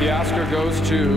The Oscar goes to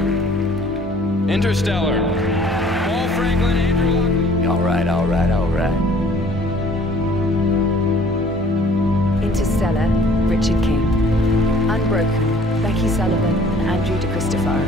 Interstellar. Paul Franklin, Andrew Lockley. All right, all right, all right. Interstellar, Richard King. Unbroken, Becky Sullivan and Andrew De Cristofaro.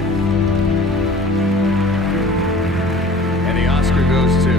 And the Oscar goes to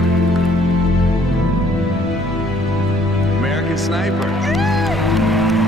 American Sniper.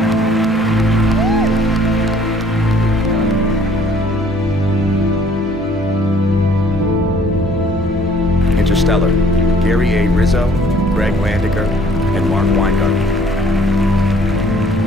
Interstellar, Gary A. Rizzo, Gregg Landaker, and Mark Weingart.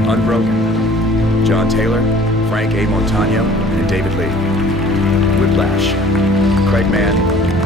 Unbroken, Jon Taylor, Frank A. Montano, and David Lee. Whiplash, Craig Mann,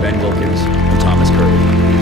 Ben Wilkins, and Thomas Curley.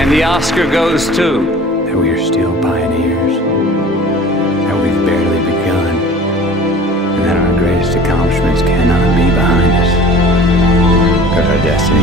And the Oscar goes to that we are still pioneers, that we've barely begun, and that our greatest accomplishments cannot be behind us, because our destiny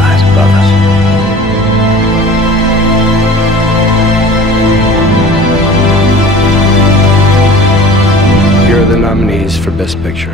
lies above us. Here are the nominees for Best Picture.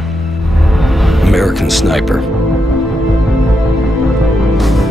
American Sniper,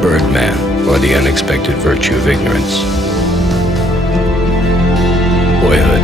Birdman, or The Unexpected Virtue of Ignorance, Boyhood.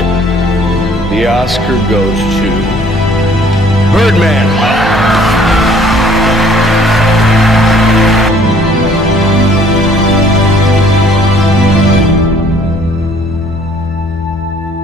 The Oscar goes to Birdman.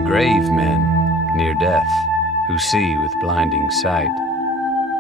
Grave men near death, who see with blinding sight.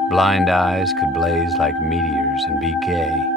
Blind eyes could blaze like meteors and be gay.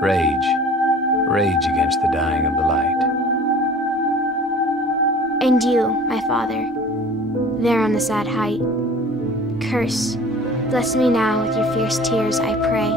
Rage, rage against the dying of the light. And you, my father, there on the sad height, curse, bless me now with your fierce tears, I pray.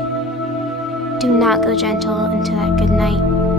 Do not go gentle into that good night.